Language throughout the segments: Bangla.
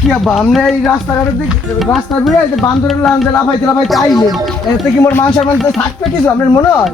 কি আব্বা আপনি এই রাস্তাঘাটের দিক রাস্তা ঘুরে এই বান্দরের লাঞ্জে লাফাইতে লাফাইতে আইলেন এতে কি মোর মানুষের মানুষ থাকবে কিছু আপনার মনে হয়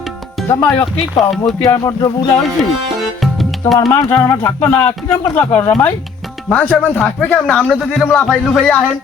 জামাই ও কি কও মূর্তি আর মন্ত্র বুড়া হয়েছি তোমার মান সারা থাকবে না কিরম কথা কর জামাই মানুষের মান থাকবে কেমন আপনি তো দিলাম লাফাই লুফাই আহেন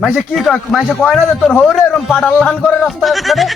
মানুষে কি কয় মানুষে কয় না যে তোর হৌরে এরকম পাটাল লাহান করে রাস্তা ঘাটে?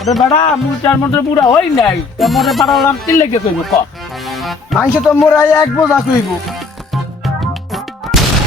ওরে বেড়া মূর্তি আর মন্ত্র বুড়া হই নাই। মনে পারালাম কি লেগে কইব ক? মানুষে তো মোর এক বোঝা কইব।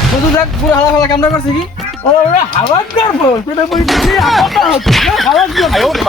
শুধু দেখ পুরো হালা ফালা কেমন করছে কি? ওরে হাওয়াত করব সেটা বলছি কথা হচ্ছে হাওয়াত করব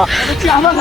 আমার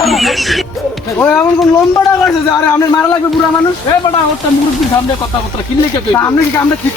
ওই এমন কোন লম্বাটা করছে যে আরে আপনার মারা লাগবে পুরা মানুষ? এ বেটা ওটা মুরব্বির সামনে কথাবার্তা কি লেগে কইব? তা কি কামটা ঠিক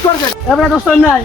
এবারে দোস্ত নাই।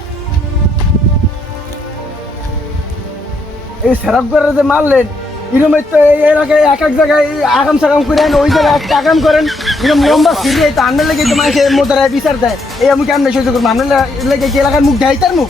এই সেরাপ করে যে মারলেন এরকম তো এই এলাকায় এক এক জায়গায় আগাম সাগাম করেন ওই জায়গায় একটা আগাম করেন এরকম লম্বা ফিরে তো আন্ডার লেগে তো মানুষের মোদারায় বিচার দেয়। এই আমি কেমন সহ্য করব? আপনার লেগে কি এলাকার মুখ দেয় তার মুখ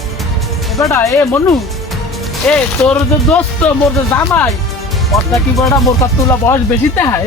বেটা এ মনু এ তোর যে দোস্ত মোর যে জামাই ওটা কি বড়টা মোর কাছ তুলা বয়স বেশি তে হ্যাঁ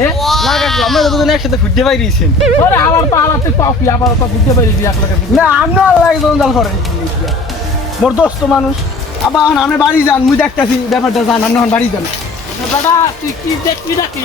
আমরা দুজন একসাথে ঘুরতে পারিয়েছেন ওরে আমার পা আলাতে কফি আবার তো পারি যে এক লাখ না আপনি আল্লাহ জঞ্জাল করেন মোর দোস্ত মানুষ। আবার আপনি বাড়ি যান মুই দেখতেছি ব্যাপারটা যান আমি বাড়ি যান। দাদা তুই কি দেখবি নাকি?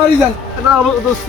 বাড়ি যান। দোস্ত।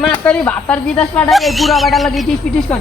সিলেন না মাতারি ভাতার বিদেশ পাঠায় এই বুড়া বাটা লাগে টিস পিটিস করে।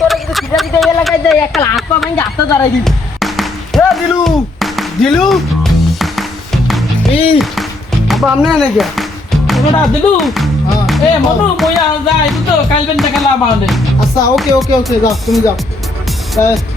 তোরা কিন্তু সিধা সিধা এই এলাকায় দেয় একটা হাত পা ভাঙে হাতটা দাঁড়াই দিবি এ দিলু দিলু? এই আপা আপনি নাকি বেটা দিলু? এ মনু মইয়া যাই তুই তো কালবেন দেখালা আমাদের আচ্ছা ওকে ওকে ওকে যাও তুমি যাও তা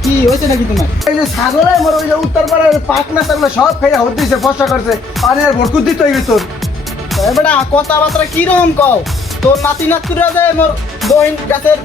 কি হয়েছে নাকি তোমার? এই যে ছাগলে মোর ওই যে উত্তর পাড়ার পাক না থাকলে সব খেয়ে হত দিছে ফসা করছে। পানি আর ভরকুত দিতে হইবে তোর। এবারে কথাবার্তা কীরকম কও? তোর নাতি নাতকুরা যে মোর দহিন গাছের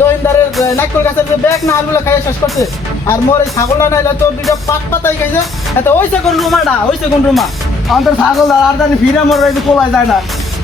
দহিনদারের আহ, নারকেল গাছের যে ব্যাগ না আলগুলো খাইয়ে শেষ করছে। আর মোর এই ছাগলটা নাইলে তোর দুইটা পাত পাতাই খাইছে। এত ওইছে কোন রুমাটা ওইছে কোন রুমা? আমাদের ছাগল আর জানি ফিরে মোর এই কোলায় যায় না।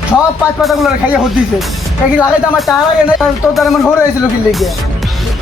সব পাঁচ পাতাগুলো খাইয়ে হত দিছে। কি লাগাইতে আমার টাকা লাগে না তোর তার হরে হয়েছিল কি লেগে?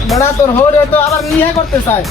বেড়া তোর হরে তো আবার নিয়ে করতে চায়।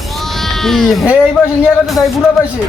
হে এই বয়সে নিয়ে করতে চাই বুড়ো বয়সে?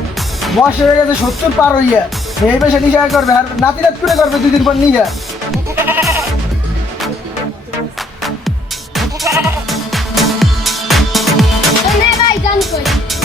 বয়স হয়ে গেছে সত্তর পার হইয়া। এই বয়সে নিশা করবে আর নাতি নাত করে করবে দুদিন পর নিয়ে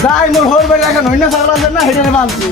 যাই মোর হোর বাড়ি এখন হইনা ছাগল আছে না হেঁটে বাঁধছি।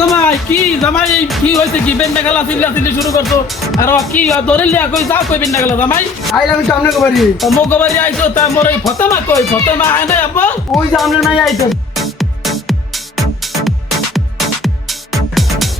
জামাই কি জামাই কি হয়েছে কি? বেন্ডা খেলা চিল্লা চিল্লি শুরু করছ। আর কি দরিলিয়া কই? যা কই বেন্ডা খেলা জামাই? আইলাম একটু আপনাকে বাড়ি। ও মোগবাড়ি আইছো তা মোর এই ফতেমা কই? ফতেমা আয় না আব্বা। ওই যে আপনার নাই আইতে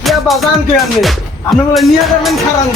ইয়া বাজান কে আপনি? আপনি বলে নিয়ে যাবেন খারান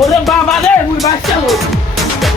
ওরে বাবা রে মুই বাচ্চা।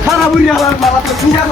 খারাপ আলার বাবা তো নিয়ে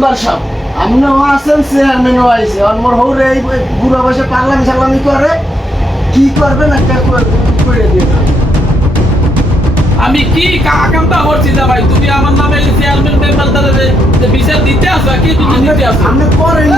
মেম্বার সাহেব আপনিও আছেন চেয়ারম্যানও আইছে। আর মোর হৌরে এই বুড়া বসে পাগলামি সাগলামি করে কি করবেন একটা করে- করে দিয়ে। আমি কি কা- করছি করছি ভাই তুমি আমার নামে চেয়ারম্যান মেম্বার দাদা যে যে বিচার দিতে আসো কি তুমি দিতে আসো? আপনি করেন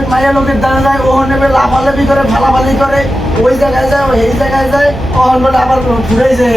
ওই মায়া লোকের দ্বারা যায় ও নেবে লাফালাফি করে ফালাফালি করে ওই জায়গায় যায় ও এই জায়গায় যায় বলে আবার ঘুরে যে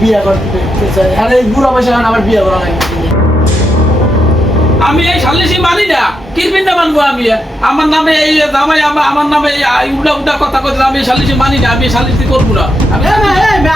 বিয়ে করতে চায়। আর এই বুড়া বসে এখন আবার বিয়ে করা লাগে। আমি এই সালিশি মানি না কিরবিন্দা মানবো আমি? আমার নামে এই জামাই আমার আমার নামে এই উল্টা উল্টা কথা কথা আমি সালিশি মানি না আমি সালিশি করব না। আমি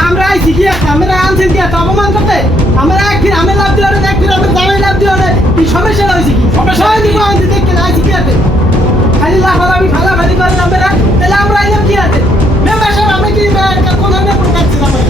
আমরা আইছি কি আছে আমরা আনছেন কি আছে অপমান করতে? আমরা একদিন আমি লাভ দিও না একদিন আমি জামাই লাভ দিও না কি সমস্যা হয়েছে কি? সমস্যা সবাই দিব আনতে খালি লাফালাফি ফালাফালি করে তাহলে আমরা আইলাম কি আছে? মেম্বার সাহেব আমি কি কোন ধরনের প্রকাচ্ছি আমরা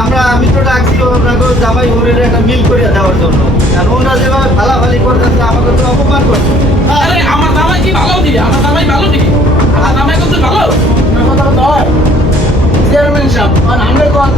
আমরা আমি তো ডাকছি ওনাকে জামাই ওরে একটা মিল করে দেওয়ার জন্য। আর ওরা যেভাবে ফালাফালি করতেছে আমাকে তো অপমান করছে। আরে আমার জামাই কি ভালো নাকি আমার জামাই ভালো নাকি আমার জামাই কিন্তু ভালো। কথা তো চেয়ারম্যান সাহেব আর আমরা কোন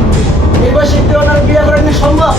এই বয়সে ওনার বিয়ে করে নি সম্ভব?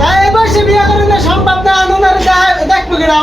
তাই এবার সে বিয়ে করে না সম্ভব না ওনার দেখব কিনা?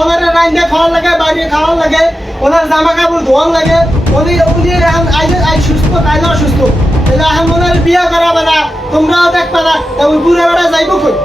রান্না খাওয়ার লাগে বাইরে খাওয়ার লাগে ওনার জামা কাপড় ধোয়ার লাগে, উনি উনি এখন আজ আজ সুস্থ কাল অসুস্থ তাহলে এখন ওনার বিয়ে করাবে না তোমরাও দেখবে না ওই বুড়ে বেড়া যাইব কই?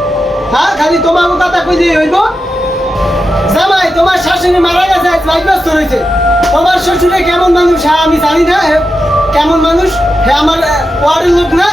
হ্যাঁ খালি তোমার কথা কই দিয়ে হইব? জামাই তোমার শাশুড়ি মারা গেছে বাইশ বছর হয়েছে তোমার শ্বশুরে কেমন মানুষ হ্যাঁ আমি জানি না কেমন মানুষ হ্যাঁ আমার ওয়ার্ডের লোক না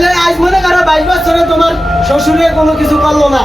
তাহলে আজ মনে করো বাইশ বছরে তোমার শ্বশুরে কোনো কিছু করল না।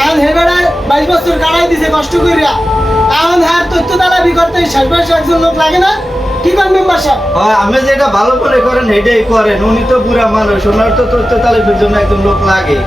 এখন হে বেড়ায় বাইশ বছর কাটাই দিছে কষ্ট করিয়া এখন হ্যাঁ তথ্য তালাবি করতে শেষ বয়সে একজন লোক লাগে না? কি কর মেম্বার আমি যেটা ভালো মনে করেন এটাই করেন। উনি তো বুড়া মানুষ ওনার তো তথ্য তালিফের জন্য একজন লোক লাগে।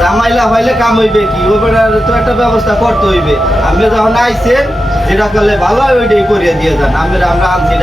জামাইলা হইলে কাম হইবে কি? ওপরে তো একটা ব্যবস্থা করতে হইবে। আপনি যখন আইছেন যেটা করলে ভালো হয় ওইটাই করিয়ে দিয়ে যান। আমরা আমরা আনছি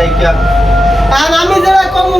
আমি যেটা কমু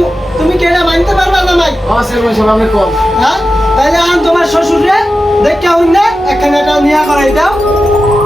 তুমি এটা মানতে পারবা না মাই হ্যাঁ কম। হ্যাঁ? তাহলে তোমার শ্বশুরে দেখে হইন না এখানে এটা নিয়ে করাই দাও।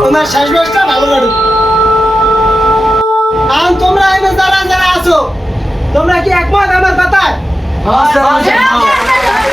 তোমার শেষ বয়সটা ভালো কাটুক। তোমরা এনে যারা যারা আছো তোমরা কি একমত আমার কথায়? হ্যাঁ